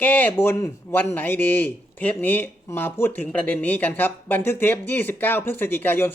แก้บนวันไหนดี เทปนี้มาพูดถึงประเด็นนี้กันครับ บันทึกเทป 29 พฤศจิกายน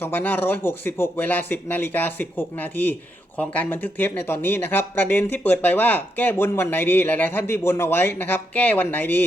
2566 เวลา 10 นาฬิกา 16 นาทีของการบันทึกเทปในตอนนี้นะครับ ประเด็นที่เปิดไปว่าแก้บนวันไหนดี หลาย ๆ ท่านที่บนเอาไว้นะครับ แก้วันไหนดี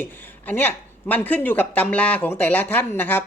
อันเนี้ยมันขึ้นอยู่กับตำราของแต่ละท่านนะครับ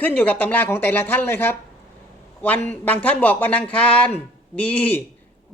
ขึ้นอยู่กับตำราของแต่ละท่านเลยครับ วันบางท่านบอกวันอังคารดี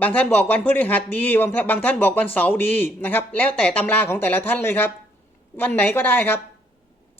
บางท่านบอกวันพฤหัสดีบางบางท่านบอกวันเสาร์ดีนะครับ แล้วแต่ตำราของแต่ละท่านเลยครับ วันไหนก็ได้ครับ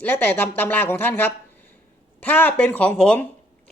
แล้วแต่ตำตำราของท่านครับ ถ้าเป็นของผม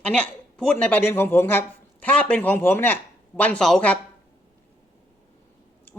อันเนี้ยพูดในประเด็นของผมครับ ถ้าเป็นของผมเนี่ยวันเสาร์ครับ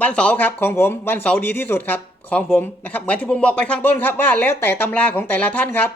วันเสาร์ครับของผมวันเสาร์ดีที่สุดครับ ของผมนะครับ เหมือนที่ผมบอกไปข้างต้นครับว่า แล้วแต่ตำราของแต่ละท่านครับ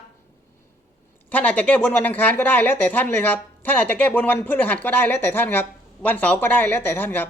ท่านอาจจะแก้บนวันอังคารก็ได้แล้วแต่ท่านเลยครับ ท่านอาจจะแก้บนวันพฤหัสก็ได้แล้วแต่ท่านครับ วันเสาร์ก็ได้แล้วแต่ท่านครับ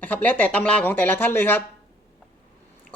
นะครับ แล้วแต่ตำราของแต่ละท่านเลยครับ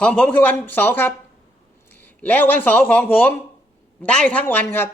ของผมคือวันเสาร์ครับ แล้ววันเสาร์ของผมได้ทั้งวันครับ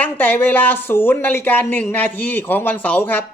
ตั้งแต่เวลาศูนย์นาฬิกาหนึ่งนาทีของวันเสาร์ครับ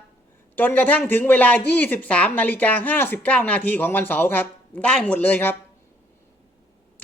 จนกระทั่งถึงเวลา 23นาฬิกา59นาทีของวันเสาร์ครับ ได้หมดเลยครับ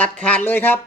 ตัดขาดเลยครับ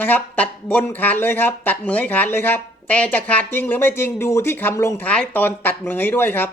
นะครับ ตัดบนขาดเลยครับ ตัดเหมยขาดเลยครับ แต่จะขาดจริงหรือไม่จริงดูที่คำลงท้ายตอนตัดเหมยด้วยครับ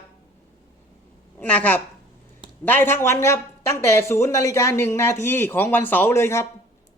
นะครับ ได้ทั้งวันครับ ตั้งแต่ศูนย์นาฬิกาหนึ่งนาทีของวันเสาร์เลยครับ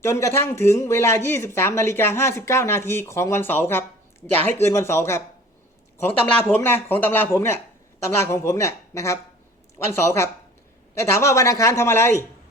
จนกระทั่งถึงเวลา 23นาฬิกา59 นาทีของวันเสาร์ครับ อย่าให้เกินวันเสาร์ครับ ของตำราผมนะ ของตำราผมเนี่ยตำราของผมเนี่ยนะครับ วันเสาร์ครับแต่ถามว่าวันอังคารทำอะไร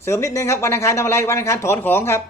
เสริมนิดนึงครับวันอังคารทำอะไร วันอังคารถอนของครับ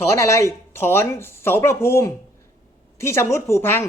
ถอนอะไร ถอนเสาพระภูมิ ที่ชำรุดผุพัง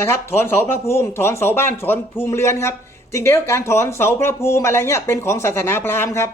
นะครับถอนเสาพระภูมิ ถอนเสาบ้านถอนภูมิเรือนครับจริงๆแล้วการถอนเสาพระภูมิอะไรเงี้ยเป็นของศาสนาพราหมณ์ครับ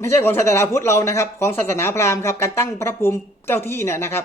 ไม่ใช่ของศาสนาพุทธเรานะครับ ของศาสนาพราหมณ์ครับการตั้งพระภูมิเจ้าที่เนี่ยนะครับ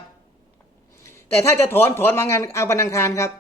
แต่ถ้าจะถอนถอนมางานเอาวันอังคารครับ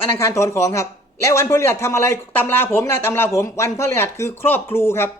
วันอังคารถอนของครับ แล้ววันพฤหัสทำอะไรตำราผมนะตำราผม วันพฤหัสคือครอบครูครับ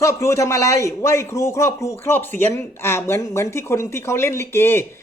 ครอบครูทำอะไร ไหว้ครูครอบครูครอบเสียนอ่าเหมือนเหมือนที่คนที่เขาเล่นลิเก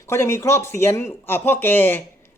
เขาจะมีครอบเสียนอ่าพ่อแก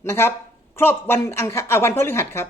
นะครับ ครอบวันอังคารวันพฤหัสครับ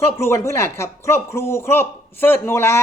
ครอบครูวันพฤหัสครับ ครอบครูครอบเซิร์ชโนรา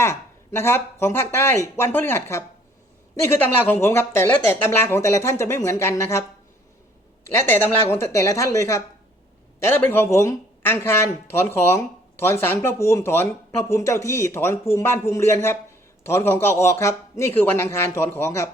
นะครับ ของภาคใต้วันพฤหัสครับ นี่คือตำราของผมครับ แต่แล้วแต่ตำราของแต่ละท่านจะไม่เหมือนกันนะครับ แล้วแต่ตำราของแต่ละท่านเลยครับ แต่ถ้าเป็นของผมอังคารถอนของถอนสารพระภูมิ ถอนพระภูมิเจ้าที่ถอนภูมิบ้านภูมิเรือนครับ ถอนของเก่าออกครับ นี่คือวันอังคารถอนของครับ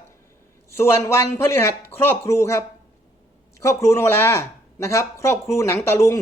ส่วนวันพฤหัสครอบครูครับ ครอบครูโนรานะครับ ครอบครูหนังตะลุง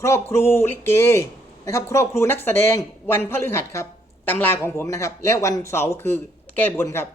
ครอบครูลิเกนะครับครอบครูนักแสดงวันพฤหัสครับตำราของผมนะครับ และวันเสาร์คือแก้บนครับ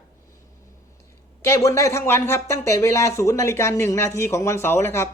แก้บนได้ทั้งวันครับ ตั้งแต่เวลาศูนย์นาฬิกาหนึ่งนาทีของวันเสาร์แล้วครับ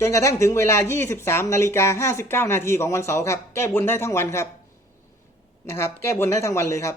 จนกระทั่งถึงเวลา 23นาฬิกา59นาทีของวันเสาร์ครับ แก้บนได้ทั้งวันครับนะครับ แก้บนได้ทั้งวันเลยครับ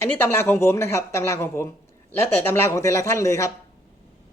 อันนี้ตำราของผมนะครับตำราของผม แล้วแต่ตำราของแต่ละท่านเลยครับ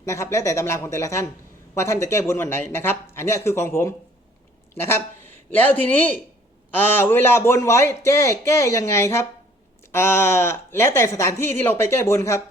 นะครับ แล้วแต่ตำราของแต่ละท่าน ว่าท่านจะแก้บนวันไหนนะครับ อันนี้คือของผมนะครับ แล้วทีนี้เวลาบนไว้แก้แก้ยังไงครับแล้วแต่สถานที่ที่เราไปแก้บนครับ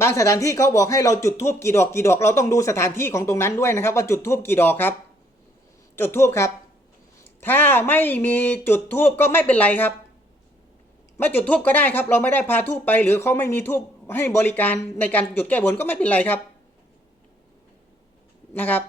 บางสถานที่เขาบอกให้เราจุดทูบกี่ดอกกี่ดอก เราต้องดูสถานที่ของตรงนั้นด้วยนะครับ ว่าจุดทูบกี่ดอกครับ จุดทูบครับ ถ้าไม่มีจุดทูบก็ไม่เป็นไรครับ ไม่จุดทูบก็ได้ครับ เราไม่ได้พาทูบไปหรือเขาไม่มีทูบให้บริการในการจุดแก้บนก็ไม่เป็นไรครับนะครับ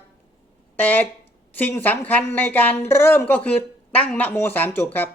แต่สิ่งสำคัญในการเริ่มก็คือตั้งนโมสามจบครับ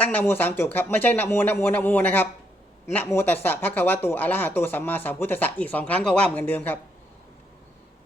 ตั้งนโมสามจบครับ ไม่ใช่นโมนโมนโมนะครับนะโมตัสสะภะคะวะโตอะระหะโตสัมมาสัมพุทธัสสะอีกสองครั้งก็ว่าเหมือนเดิมครับ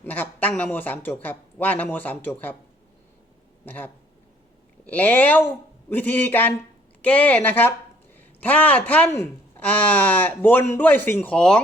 นะครับ ตั้งนโมสามจบครับ ว่านโมสามจบครับนะครับ แล้ว วิธีการแก้นะครับ ถ้าท่านาบนด้วยสิ่งของ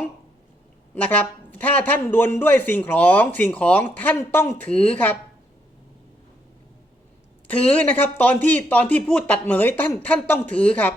นะครับ ถ้าท่านบนด้วยสิ่งของสิ่งของท่านต้องถือครับ ถือนะครับตอนที่ตอนที่พูดตัดเหมยท่านท่านต้องถือครับ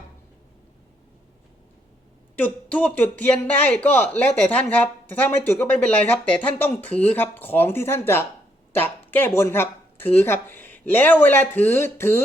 จุดทูบจุดเทียนได้ก็แล้วแต่ท่านครับ แต่ถ้าไม่จุดก็ไม่เป็นไรครับ แต่ท่านต้องถือครับของที่ท่านจะจะแก้บนครับ ถือครับ แล้วเวลาถือถือ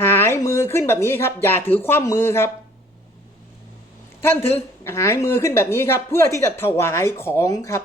หายมือขึ้นแบบนี้ครับ อย่าถือคว่ำมือครับ ท่านถือหายมือขึ้นแบบนี้ครับ เพื่อที่จะถวายของครับ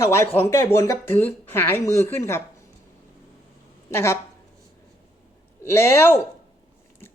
ถวายของแก้บนครับถือหายมือขึ้นครับนะครับ แล้ว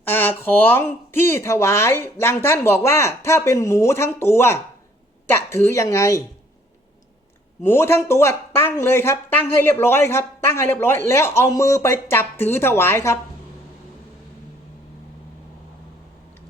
อของที่ถวายดังท่านบอกว่าถ้าเป็นหมูทั้งตัว จะถือยังไง หมูทั้งตัวตั้งเลยครับ ตั้งให้เรียบร้อยครับ ตั้งให้เรียบร้อย แล้วเอามือไปจับถือถวายครับ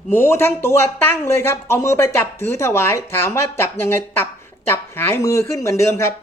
หมูทั้งตัวตั้งเลยครับ เอามือไปจับถือถวาย ถามว่าจับยังไงตับจับหายมือขึ้นเหมือนเดิมครับ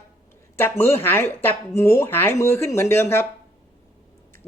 จับมือหายจับหมูหายมือขึ้นเหมือนเดิมครับ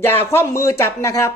อย่าคว่ำมือจับนะครับ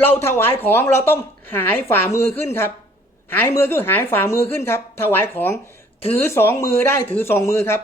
เราถวายของเราต้องหายฝ่ามือขึ้นครับ หายมือคือหายฝ่ามือขึ้นครับ ถวายของถือสองมือได้ถือสองมือครับ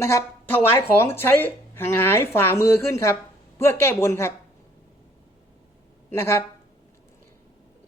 นะครับ ถวายของใช้หายฝ่ามือขึ้นครับ เพื่อแก้บนครับนะครับ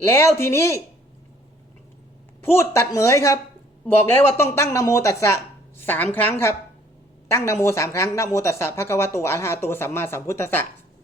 แล้วทีนี้ พูดตัดเหมยครับ บอกแล้วว่าต้องตั้งนโมตัสสะสามครั้งครับ ตั้งนโมสามครั้งนโมตัสสะภะคะวะโตอะระหะโตสัมมาสัมพุทธัสสะ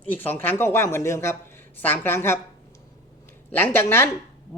อีกสองครั้งก็ว่าเหมือนเดิมครับสามครั้งครับ หลังจากนั้น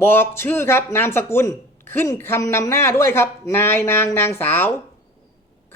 บอกชื่อครับนามสกุลขึ้นคำนำหน้าด้วยครับ นายนางนางสาว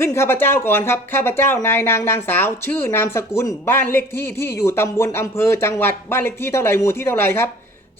ขึ้นข้าพเจ้าก่อนครับ ข้าพเจ้านายนางนางสาว ชื่อนามสกุล บ้านเลขที่ที่อยู่ตำบลอำเภอจังหวัด บ้านเลขที่เท่าไหร่หมู่ที่เท่าไหร่ครับ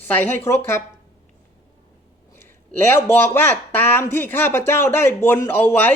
ใส่ให้ครบครับ แล้วบอกว่าตามที่ข้าพเจ้าได้บนเอาไว้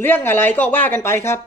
เรื่องอะไรก็ว่ากันไปครับ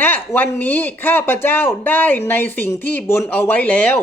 ณวันนี้ข้าพเจ้าได้ในสิ่งที่บนเอาไว้แล้ว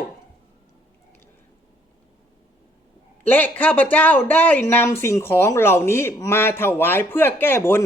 และข้าพเจ้าได้นำสิ่งของเหล่านี้มาถวายเพื่อแก้บน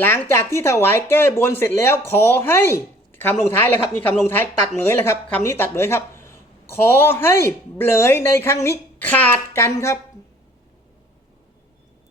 หลังจากที่ถวายแก้บนเสร็จแล้วขอให้คำลงท้ายเลยครับนี่คำลงท้ายตัดเหมยเลยครับคำนี้ตัดเหมยครับ ขอให้เบลยในครั้งนี้ขาดกันครับ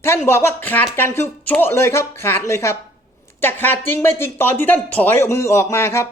ท่านบอกว่าขาดกันคือโชะเลยครับ ขาดเลยครับ จะขาดจริงไม่จริงตอนที่ท่านถอยมือออกมาครับ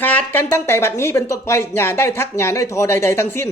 ขาดกันตั้งแต่บัดนี้เป็นต้นไปอย่าได้ทักอย่าได้ทอใด ๆ ทั้งสิ้น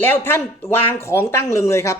แล้วท่านวางของตั้งเลึงเลยครับ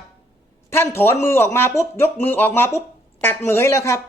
ท่านถอนมือออกมาปุ๊บ ยกมือออกมาปุ๊บ ตัดเหมยแล้วครับ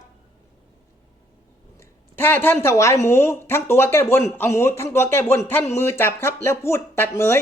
ถ้าท่านถวายหมูทั้งตัวแก้บน เอาหมูทั้งตัวแก้บน ท่านมือจับครับ แล้วพูดตัดเหมย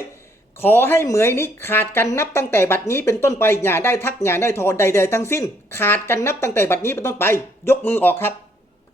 ขอให้เหมยนี้ขาดกันนับตั้งแต่บัดนี้เป็นต้นไปอย่าได้ทักอย่าได้ทอใด ๆ ทั้งสิ้น ขาดกันนับตั้งแต่บัดนี้เป็นต้นไป ยกมือออกครับ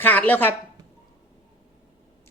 ขาดแล้วครับ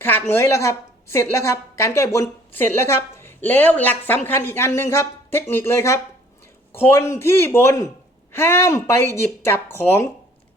ขาดเหมยแล้วครับ เสร็จแล้วครับ การแก้บนเสร็จแล้วครับ แล้วหลักสำคัญอีกอันหนึ่งครับ เทคนิคเลยครับ คนที่บนห้ามไปหยิบจับของ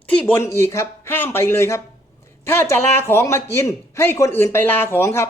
ที่บนอีกครับ ห้ามไปเลยครับ ถ้าจะลาของมากิน ให้คนอื่นไปลาของครับ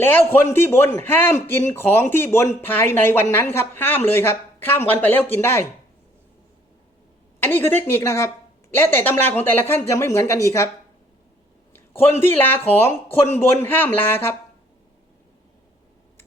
แล้วคนที่บนห้ามกินของที่บนภายในวันนั้นครับ ห้ามเลยครับ ข้ามวันไปแล้วกินได้ อันนี้คือเทคนิคนะครับ แล้วแต่ตำราของแต่ละขั้นจะไม่เหมือนกันอีกครับ คนที่ลาของคนบนห้ามลาครับ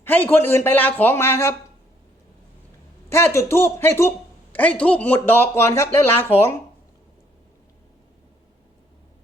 ให้คนอื่นไปลาของมาครับ ถ้าจุดทูบให้ทูบให้ทูบหมดดอกก่อนครับ แล้วลาของ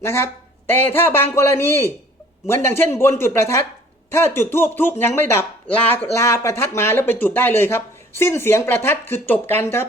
นะครับ แต่ถ้าบางกรณีเหมือนอย่างเช่น บนจุดประทัด ถ้าจุดทูบทูบยังไม่ดับ ลาลาประทัดมาแล้วไปจุดได้เลยครับ สิ้นเสียงประทัดคือจบกันครับ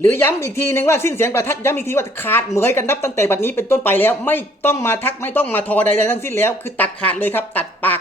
หรือย้ำอีกทีหนึ่งว่าสิ้นเสียงประทัดย้ำอีกทีว่าขาดเหมยกันนับตั้งแต่บัดนี้เป็นต้นไปแล้ว ไม่ต้องมาทักไม่ต้องมาทอใดๆทั้งสิ้นแล้ว คือตัดขาดเลยครับ ตัดปาก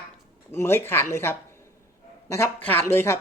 เหมยขาดเลยครับนะครับ ขาดเลยครับ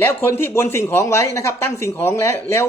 แล้วคนที่บนสิ่งของไว้นะครับ ตั้งสิ่งของแล้วแล้ว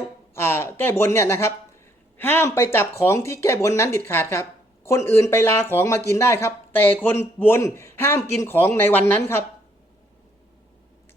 แก้บนเนี่ยนะครับ ห้ามไปจับของที่แก้บนนั้นด็ดขาดครับ คนอื่นไปลาของมากินได้ครับ แต่คนบนห้ามกินของในวันนั้นครับ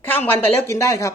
ข้ามวันไปแล้วกินได้ครับ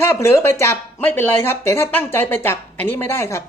ถ้าเผลอไปจับไม่เป็นไรครับ แต่ถ้าตั้งใจไปจับอันนี้ไม่ได้ครับ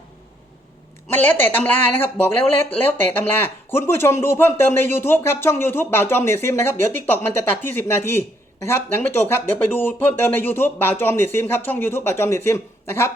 มันแล้วแต่ตำรานะครับ บอกแล้วแล้วแล้วแต่ตำรา คุณผู้ชมดูเพิ่มเติมใน YouTube ครับ ช่อง YouTube บ่าวจอมเน็ตซิมนะครับ เดี๋ยว TikTok มันจะตัดที่ 10 นาทีนะครับยังไม่จบครับเดี๋ยวไปดูเพิ่มเติมใน YouTube บ่าวจอมเน็ตซิมครับช่อง YouTube บ่าวจอมเน็ตซิมนะครับ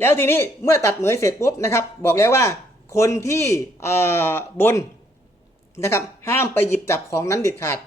แล้วทีนี้เมื่อตัดเหมยเสร็จปุ๊บนะครับ บอกแล้วว่าคนที่บนนะครับ ห้ามไปหยิบจับของนั้นเด็ดขาด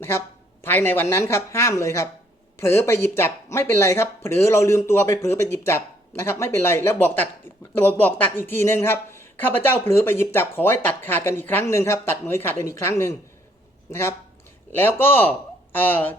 นะครับ ภายในวันนั้นครับ ห้ามเลยครับ เผลอไปหยิบจับไม่เป็นไรครับ เผลอเราลืมตัวไปเผลอไปหยิบจับนะครับไม่เป็นไรแล้วบอกตัดบอกตัดอีกทีนึงครับข้าพเจ้าเผลอไปหยิบจับขอให้ตัดขาดกันอีกครั้งหนึ่งครับตัดเหมยขาดกันอีกครั้งหนึ่งนะครับ แล้วก็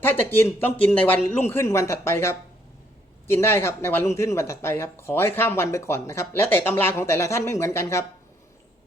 ถ้าจะกินต้องกินในวันรุ่งขึ้นวันถัดไปครับ กินได้ครับในวันรุ่งขึ้นวันถัดไปครับ ขอให้ข้ามวันไปก่อนนะครับ แล้วแต่ตำราของแต่ละท่านไม่เหมือนกันครับ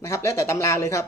นะครับ แล้วแต่ตำราเลยครับ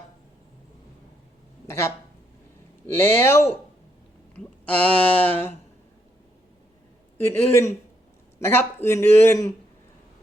นะครับ แล้ว อื่นๆนะครับ อื่น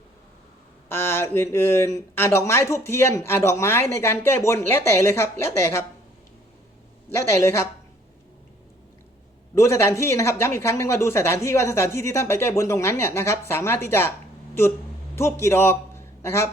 ๆอ่าอื่นๆอ่าดอกไม้ทูบเทียนอ่าดอกไม้ในการแก้บนแล้วแต่เลยครับ แล้วแต่ครับ แล้วแต่เลยครับ ดูสถานที่นะครับย้ำอีกครั้งหนึงว่าดูสถานที่ว่าสถานที่ที่ท่านไปแก้บนตรงนั้นเนี่ยนะครับ สามารถที่จะจุดทูบกี่ดอกนะครับ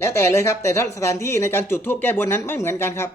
แล้วแต่เลยครับ แต่ถ้าสถานที่ในการจุดทูบแก้บนนั้นไม่เหมือนกันครับ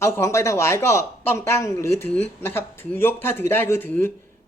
เอาของไปถวายก็ต้องตั้งหรือถือนะครับ ถือยกถ้าถือได้คือถือ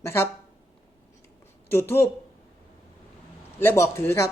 นะครับ จุดทูบและบอกถือครับ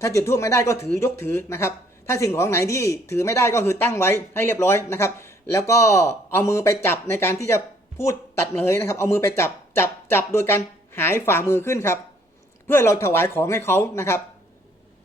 ถ้าจุดทูบไม่ได้ก็ถือยกถือนะครับ ถ้าสิ่งของไหนที่ถือไม่ได้ก็คือตั้งไว้ให้เรียบร้อยนะครับ แล้วก็เอามือไปจับในการที่จะพูดตัดเลยนะครับ เอามือไปจับจับจับโดยการหายฝ่ามือขึ้นครับ เพื่อเราถวายของให้เขานะครับ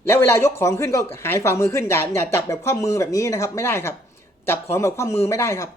แล้วเวลายกของขึ้นก็หายฝ่ามือขึ้นอย่าอย่าจับแบบคว่ำมือแบบนี้นะครับ ไม่ได้ครับ จับของแบบคว่ำมือไม่ได้ครับ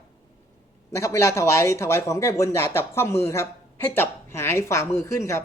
นะครับ เวลาถวายถวายของแก้บนอย่าจับคว่ำมือครับ ให้จับหายฝ่ามือขึ้นครับ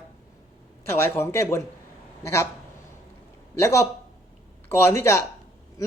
ถวายของแก้บนนะครับ แล้วก็ก่อนที่จะ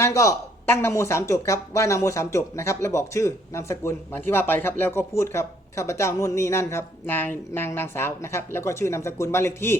นั่นก็ตั้งนโมสามจบครับว่านโมสามจบนะครับ แล้วบอกชื่อนามสกุลเหมือนที่ว่าไปครับ แล้วก็พูดครับข้าพเจ้านู่นนี่นั่นครับนายนางนางสาวนะครับ แล้วก็ชื่อนามสกุลบ้านเลขที่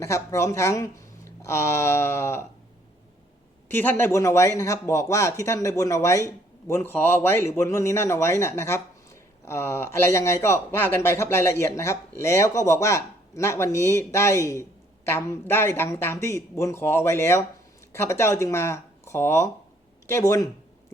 นะครับ พร้อมทั้งที่ท่านได้บนเอาไว้นะครับ บอกว่าที่ท่านได้บนเอาไว้ บนขอเอาไว้หรือบนนู่นนี่นั่นเอาไว้น่ะนะครับเอ่ออะไรยังไงก็ว่ากันไปครับรายละเอียดนะครับ แล้วก็บอกว่า ณวันนี้ได้ตามได้ดังตามที่บนขอเอาไว้แล้ว ข้าพเจ้าจึงมาขอแก้บน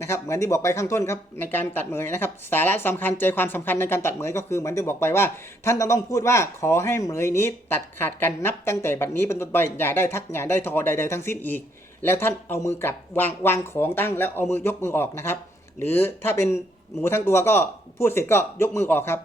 นะครับ เหมือนที่บอกไปข้างต้นครับในการตัดเหมยนะครับ สาระสำคัญใจความสำคัญในการตัดเหมยก็คือเหมือนที่บอกไปว่า ท่านต้องต้องพูดว่าขอให้เหมยนี้ตัดขาดกันนับตั้งแต่บัดนี้เป็นต้นไปอย่าได้ทักอย่าได้ทอใด ๆ ทั้งสิ้นอีก แล้วท่านเอามือกลับวางวางของตั้ง แล้วเอามือยกมือออกนะครับ หรือถ้าเป็นหมูทั้งตัวก็พูดเสร็จก็ยกมือออกครับ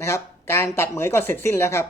นะครับ การตัดเหมยก็เสร็จสิ้นแล้วครับ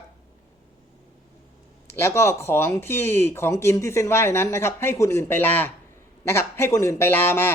แล้วก็ของที่ของกินที่เส้นไหว้นั้นนะครับ ให้คนอื่นไปลานะครับ ให้คนอื่นไปลามา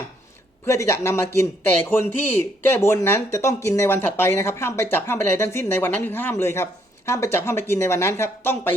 เพื่อที่จะนำมากิน แต่คนที่แก้บนนั้นจะต้องกินในวันถัดไปนะครับ ห้ามไปจับห้ามไปอะไรทั้งสิ้นในวันนั้นคือห้ามเลยครับ ห้ามไปจับห้ามไปกินในวันนั้นครับ ต้องไป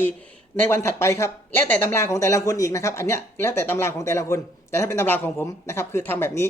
ในวันถัดไปครับ แล้วแต่ตำราของแต่ละคนอีกนะครับ อันเนี้ยแล้วแต่ตำราของแต่ละคน แต่ถ้าเป็นตำราของผมนะครับ คือทำแบบนี้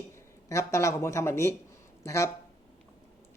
นะครับตำราของผมทำแบบนี้นะครับ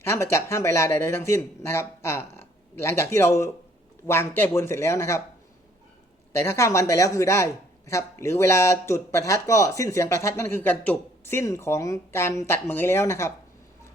ห้ามไปจับห้ามไปลาใดๆทั้งสิ้นนะครับอ่าหลังจากที่เราวางแก้บนเสร็จแล้วนะครับ แต่ถ้าข้ามวันไปแล้วคือได้นะครับ หรือเวลาจุดประทัดก็สิ้นเสียงประทัดนั่นคือการจบสิ้นของการตัดเหมยแล้วนะครับ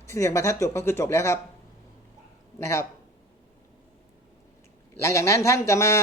สิ้นเสียงประทัดจบก็คือจบแล้วครับนะครับ หลังจากนั้นท่านจะมา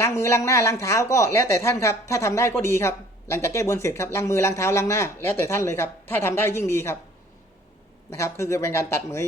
ล้างมือล้างหน้าล้างเท้าก็แล้วแต่ท่านครับ ถ้าทำได้ก็ดีครับ หลังจากแก้บนเสร็จครับล้างมือล้างเท้าล้างหน้า แล้วแต่ท่านเลยครับ ถ้าทำได้ยิ่งดีครับนะครับคือเป็นการตัดเหมย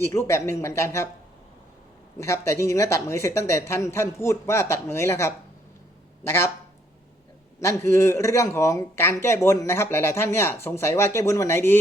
อีกรูปแบบหนึ่งเหมือนกันครับนะครับแต่จริงๆแล้วตัดเหมยเสร็จตั้งแต่ท่านท่านพูดว่าตัดเหมยแล้วครับ นะครับนั่นคือเรื่องของการแก้บนนะครับ หลาย ๆ ท่านเนี่ยสงสัยว่าแก้บนวันไหนดี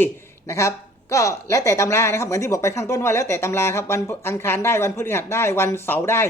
นะครับ ก็แล้วแต่ตำรานะครับเหมือนที่บอกไปข้างต้นว่าแล้วแต่ตำราครับวันอังคารได้วันพฤหัสได้วันเสาร์ได้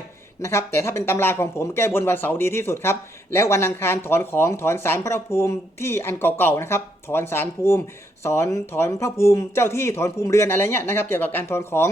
นะครับ แต่ถ้าเป็นตำราของผมแก้บนวันเสาร์ดีที่สุดครับ แล้ววันอังคารถอนของถอนสารพระภูมิที่อันเก่าๆนะครับ ถอนสารภูมิ สอนถอนพระภูมิเจ้าที่ถอนภูมิเรือนอะไรเงี้ยนะครับ เกี่ยวกับการถอนของ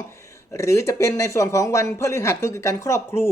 หรือจะเป็นในส่วนของวันพฤหัสก็คือการครอบครู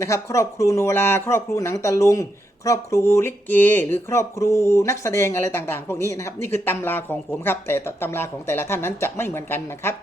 นะครับ ครอบครูโนราครอบครูหนังตะลุง ครอบครูลิเก หรือครอบครูนักแสดงอะไรต่างๆ พวกนี้นะครับนี่คือตำราของผมครับแต่ตำราของแต่ละท่านนั้นจะไม่เหมือนกันนะครับ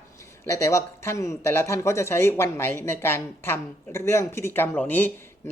และแต่ว่าท่านแต่ละท่านเขาจะใช้วันไหนในการทำเรื่องพิธีกรรมเหล่านี้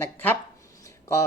นะครับ ก็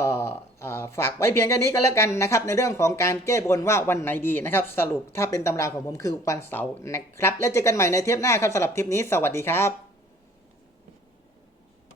ฝากไว้เพียงแค่นี้ก็แล้วกันนะครับ ในเรื่องของการแก้บนว่าวันไหนดีนะครับ สรุปถ้าเป็นตำราของผมคือวันเสาร์นะครับ แล้วเจอกันใหม่ในเทปหน้าครับสำหรับเทปนี้สวัสดีครับ